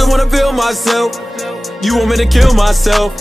just wanna feel myself. You want me to kill myself?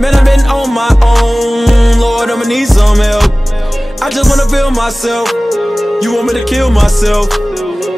Man, I've been on my own. Lord, I'ma need some help. I just wanna feel myself. You want me to kill myself?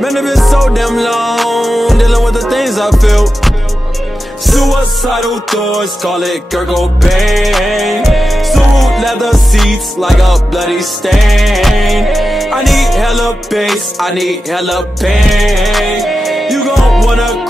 Man, I've been so damn long dealing with the things I feel. Suicidal thoughts, call it Kurt Cobain. Suit leather seats like a bloody stain. I need hella bass, I need hella pain. You gon' wanna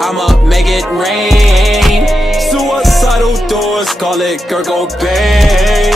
I'ma make it rain. Suicidal thoughts, call it Kurt Cobain.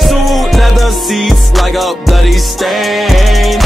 Suit leather seats like a bloody stain.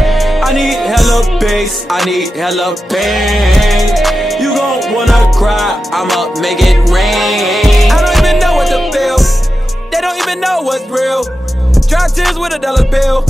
I need hella bass, I need hella pain. You gon' wanna cry, I'ma make it rain. I don't even know what to feel. They don't even know what's real. Dry tears with a dollar bill.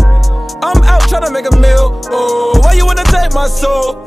I'm out trying to make a meal. Oh, why you wanna take my soul?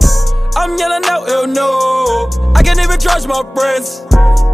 I'm yelling out, hell no. I can't even trust my friends.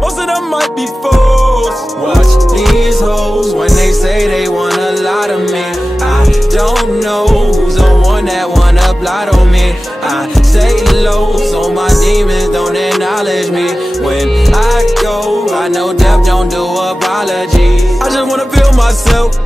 Most of them might be fools. Watch these hoes when they say they want a lot of me. I don't know who's the one that wanna plot on me. I say low, so my demons don't acknowledge me. When I go, I know death don't do apologies. I just wanna feel myself.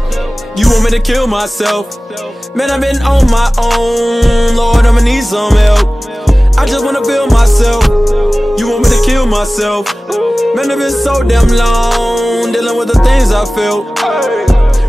You want me to kill myself? Man, I've been on my own. Lord, I'ma need some help. I just wanna feel myself. You want me to kill myself? Man, it's been so damn long dealing with the things I feel.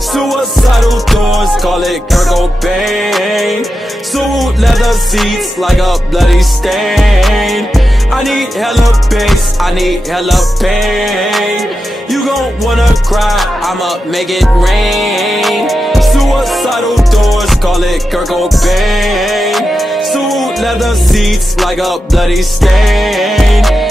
Suicidal thoughts, call it Kurt Cobain. Suit leather seats like a bloody stain. I need hella bass, I need hella pain. You gon' wanna cry, I'ma make it rain. Suicidal doors, call it Kurt Cobain. Suit leather seats like a bloody stain.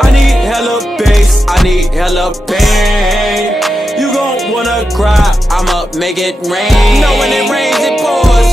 I need hella bass, I need hella pain. You gon' wanna cry, I'ma make it rain. Know when it rains, it pours.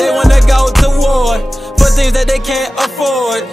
They wanna go to war for things that they can't afford.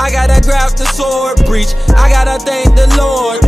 I gotta grab the sword, preach. I gotta thank the Lord.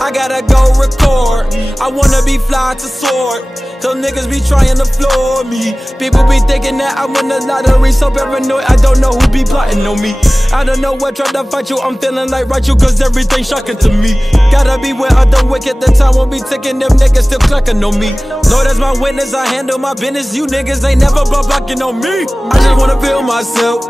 I gotta go record. I wanna be fly to sword. Till niggas be trying to floor me. People be thinking that I win the lottery. So paranoid, I don't know who be plotting on me. I don't know what tried to fight you. I'm feeling like right you, cause everything shocking to me. Gotta be where I don't wicked. The time won't be ticking. Them niggas still clucking on me. Lord, as my witness, I handle my business. You niggas ain't never brought blocking on me. I just wanna feel myself.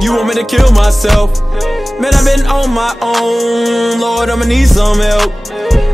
You want me to kill myself? Man, I've been on my own. Lord, I'ma need some help.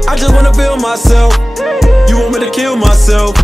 I just wanna feel myself. You want me to kill myself?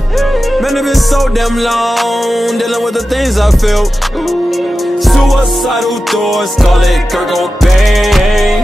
Man, it's been so damn long dealing with the things I feel. Suicidal thoughts, call it Kurt Cobain.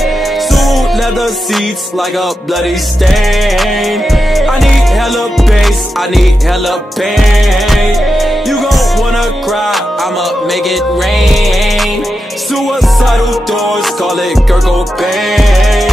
Suit leather seats like a bloody stain. I need hella bass, I need hella pain. You gon' wanna cry, I'ma make it rain. Suicidal doors, call it Kurt Cobain.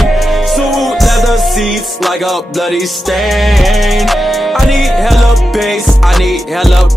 Suit leather seats like a bloody stain. I need hella bass, I need hella